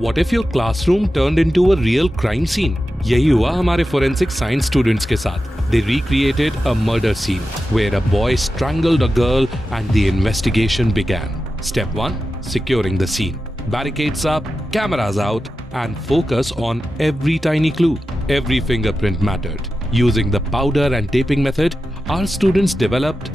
What if your classroom turned into a real crime scene? यही हुआ हमारे forensic science students के साथ. They recreated a murder scene where a boy strangled a girl and the investigation began. Step 1 Securing the scene. Barricades up, cameras out, and focus on every tiny clue. Every fingerprint mattered. Using the powder and taping method, our students developed,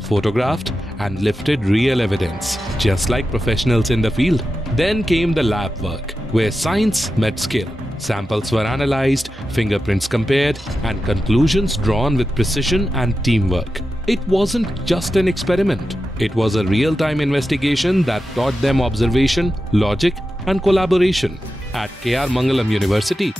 photographed, and lifted real evidence, just like professionals in the field. Then came the lab work, where science met skill. Samples were analyzed, fingerprints compared, and conclusions drawn with precision and teamwork. It wasn't just an experiment, it was a real time investigation that taught them observation, logic, and collaboration. At KR Mangalam University,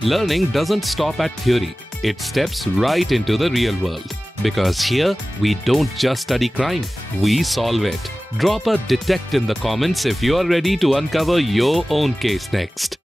learning doesn't stop at theory, it steps right into the real world. Because here, we don't just study crime, we solve it. Drop a detect in the comments if you are ready to uncover your own case next.